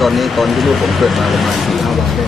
ตอนนี้ตอนที่ลูกผมเกิดมาประมาณสี่ห้าวันได้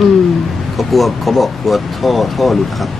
อืม เขากลัวเขาบอกกลัวท่อท่อหลุดครับ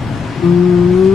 อื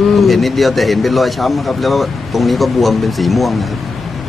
มผมเห็นนิดเดียวแต่เห็นเป็นรอยช้ำครับ แล้วตรงนี้ก็บวมเป็นสีม่วงนะครับ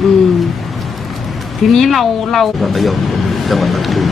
อืม ทีนี้เราเรา จังหวัดระยองจังหวัดพัทลุง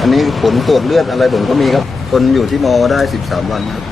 อันนี้ผ ลตรวจเลือดอะไรผมก็มีครับ คนอยู่ที่มอได้สิบสามวันครับ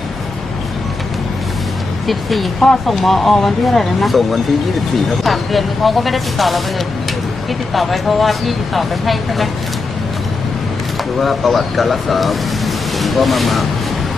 สิบสี่ข้อส่งมอวันที่เท่าไหร่แล้วนะส่งวันที่ยี่สิบสี่ครับ สามเดือนเขาก็ไม่ได้ติดต่อเราไปเลยที่ติดต่อไปเพราะว่าที่ติดต่อไปให้ใช่ไหมคือว่าประวัติการรักษา ผมก็มามา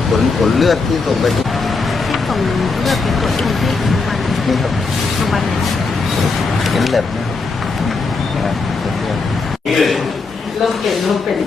ผลผลเลือดที่ส่งไปที่ที่ส่งเลือดไปตรวจที่ที่โรงพยาบาลนี่ครับโรงพยาบาลไหนเห็นแลบนะครับนะครับผลเลือดเริ่มเป็นเริ่มเป็น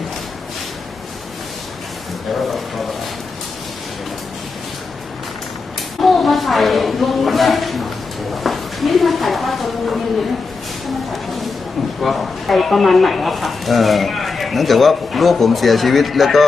ลูกมาถ่ายลุงนี่มาถ่ายภาพกับลุงยังไงนะไปประมาณไหนแล้วค่ะเอ่อเนื่องจากว่าลูกผมเสียชีวิต แล้วก็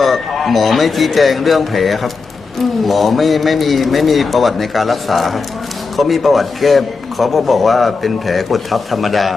หมอไม่ชี้แจงเรื่องแผลครับอืมหมอไม่ไม่มีไม่มีประวัติในการรักษาครับเขามีประวัติแก้เขาก็บอกว่าเป็นแผลกดทับธรรมดา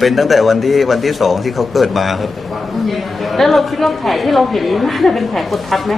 เป็นตั้งแต่วันที่วันที่สองที่เขาเกิดมาครับ แล้วเราคิดว่าแผลที่เราเห็นน่าจะเป็นแผลกดทับไหม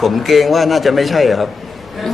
ผมเกรงว่าน่าจะไม่ใช่อะครับ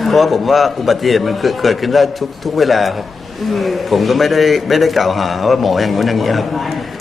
เพราะว่าผมว่าอุบัติเหตุมันเกิดเกิดขึ้นได้ทุกทุกเวลาครับอืมผมก็ไม่ได้ไม่ได้กล่าวหาว่าหมออย่างนู้นอย่างนี้ครับ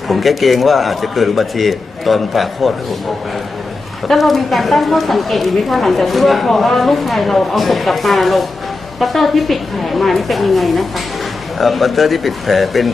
ผมแค่เกรงว่าอาจจะเกิดอุบัติเหตุตอนผ่าคลอดครับผมแล้วเรามีการตั้งข้อสังเกตอีกไหมคะหลังจากที่ว่าพอว่าลูกชายเราเอาศพกลับมาเราปัตเตอร์ที่ปิดแผลมานี่เป็นยังไงนะคะเอ่อบัตเตอร์ที่ปิดแผลเป็น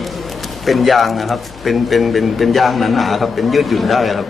เป็นยางนะครับ เป็นเป็นเป็นเป็นยางหนาๆครับ เป็นยืดหยุ่นได้ครับ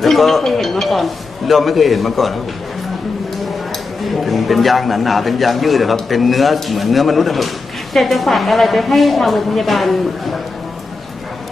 แล้ซึ่วงก็เราไม่เคยเห็นมาก่อนเราไม่เคยเห็นมาก่อนครับผม เป็นเป็นยางหนาๆเป็นยางยืดนะครับ เป็นเนื้อเหมือนเนื้อมนุษย์นะครับ แต่จะฝากอะไรไปให้ทางโรงพยาบาล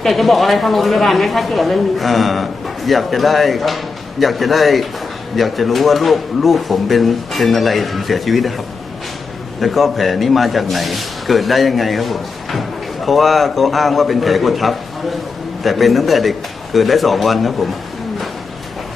แต่จะบอกอะไรทางโรงพยาบาลไหมคะเกี่ยวกับเรื่องนี้อ่าอยากจะได้อยากจะได้ อยากจะรู้ว่าลูกลูกผมเป็นเป็นอะไรถึงเสียชีวิตนะครับ แล้วก็แผลนี้มาจากไหน เกิดได้ยังไงครับผมเพราะว่าเขาอ้างว่าเป็นแผลกดทับ แต่เป็นตั้งแต่เด็กเกิดได้สองวันครับผม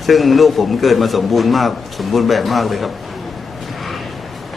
ซึ่งลูกผมเกิดมาสมบูรณ์มากสมบูรณ์แบบมากเลยครับ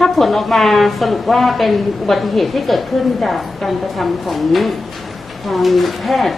ถ้าผลออกมาสรุปว่าเป็นอุบัติเหตุที่เกิดขึ้นจากการกระทำของทางแพทย์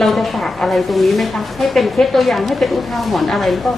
เราจะฝากอะไรตรงนี้ไหมคะ ให้เป็นเคสตัวอย่างให้เป็นอุทาหรณ์อะไรก็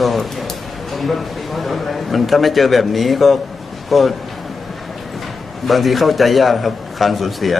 ก็มันถ้าไม่เจอแบบนี้ก็ก็ บางทีเข้าใจยากครับการสูญเสีย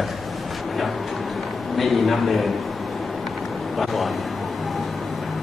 ไม่มีน้ำเดินก่อน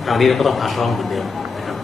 คราวนี้เราก็ต้องผ่าท้องเหมือนเดิมนะครับ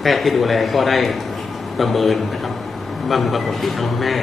แพทย์ที่ดูแลก็ได้ประเมินนะครับ ว่ามีความปกติทั้งแม่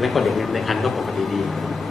และก็เด็กในครรภ์ก็ปกติดี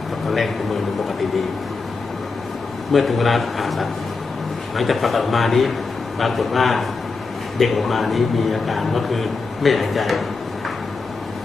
ครับตอนแรกประเมินดูปกติดี เมื่อถึงเวลาผ่าตัดหลังจากผ่าตัดมานี้ปรากฏว่าเด็กออกมานี้มีอาการก็คือไม่หายใจ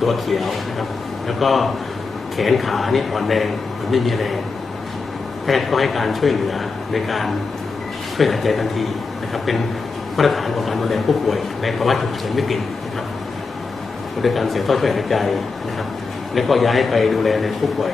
ตัวเขียวนะครับ แล้วก็แขนขาเนี่ยอ่อนแรงมันไม่มีแรงแพทย์ก็ให้การช่วยเหลือในการช่วยหายใจทันทีนะครับ เป็นมาตรฐานของการดูแลผู้ป่วยในภาวะฉุกเฉินวิกฤตนะครับ โดยการเสียท่อช่วยหายใจนะครับ แล้วก็ย้ายไปดูแลในผู้ป่วย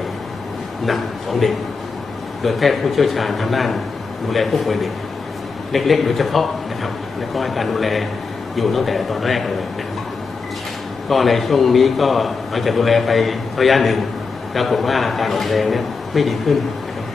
หนักของเด็ก โดยแพทย์ผู้เชี่ยวชาญทางด้านดูแลผู้ป่วยเด็ก เล็กๆ โดยเฉพาะนะครับ แล้วก็ให้การดูแลอยู่ตั้งแต่ตอนแรกเลยนะครับก็ในช่วงนี้ก็หลังจากดูแลไประยะหนึ่งปรากฏว่าการอ่อนแรงเนี่ยไม่ดีขึ้นนะครับ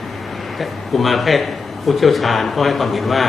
กุมารแพทย์ผู้เชี่ยวชาญก็ให้ความเห็นว่า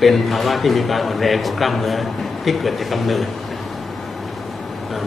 เป็นภาวะที่มีการอ่อนแรงของกล้ามเนื้อที่เกิดจากกำเนิด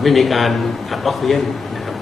ไม่มีการขัดออกซิเจนนะครับ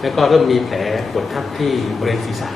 แล้วก็เริ่มมีแผลกดทับที่บริเวณศีรษะ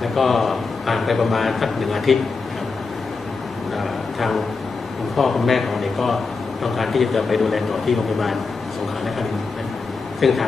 แล้วก็ผ่านไปประมาณสักหนึ่งอาทิตย์ทางคุณพ่อคุณแม่ของเด็กก็ต้องการที่จะไปดูแลต่อที่โรงพยาบาลสงขลานครินทร์นะซึ่งทาง